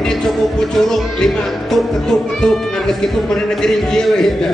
ini cukup puculung lima tuh ketuk ketuk nganges gitu ke mana negeri gue gitu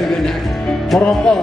merokok.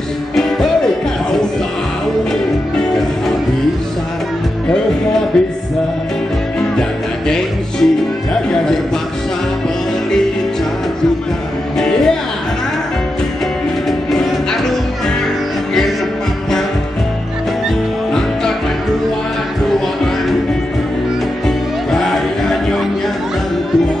Masuk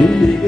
You.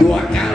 doakan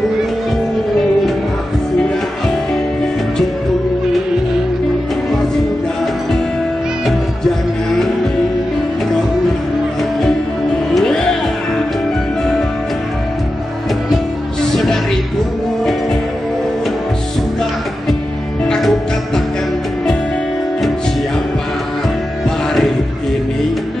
e-mail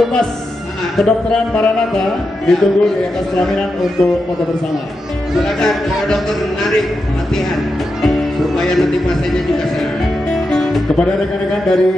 Fakultas Kedokteran Maranatha ditunggu di atas pelaminan untuk foto bersama. Silakan para dokter menarik latihan supaya nanti pasiennya juga senang. Kepada rekan-rekan dari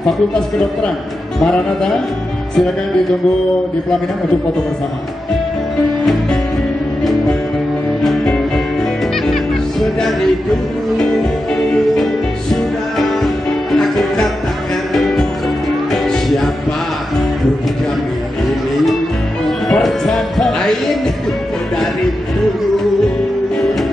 Fakultas Kedokteran Maranatha, silakan ditunggu di pelaminan untuk foto bersama. Sudah ditunggu.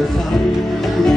your time.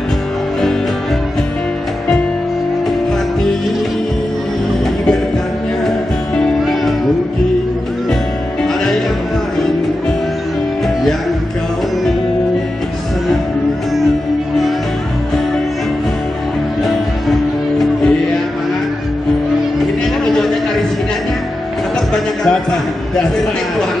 Atau banyak yang Baca, baca. Sirnik doang.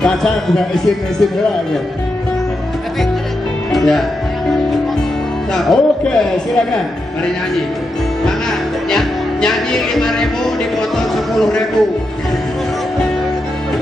Kaca bisa isin-isin lah ya. Ya. Oke, silakan. Mari nyanyi. Mana? Ny- nyanyi lima ribu dipotong sepuluh ribu.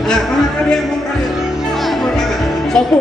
Nah, mana kalian mau kalian? Mau mana? Bu?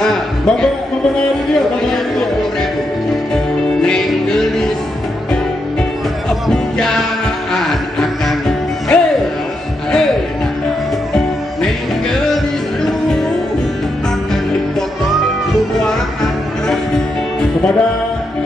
Nah, video, bangga Pokoknya video. 20 ribu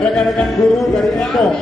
rekan-rekan guru dari Embong,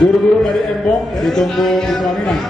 guru-guru dari Embong ditunggu di pelaminan.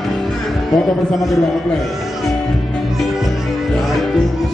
Foto bersama kedua mempelai. Lagu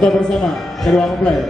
foto bersama. Kedua mempelai.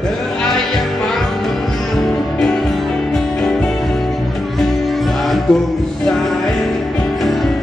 kurang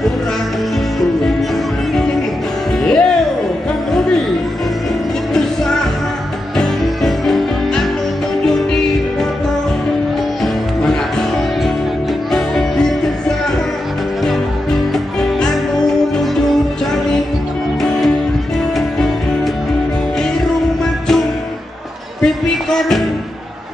kurang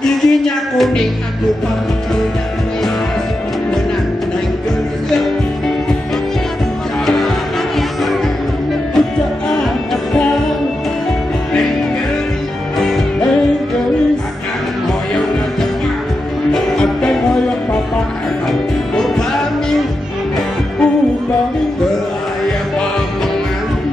giginya kuning aku pakai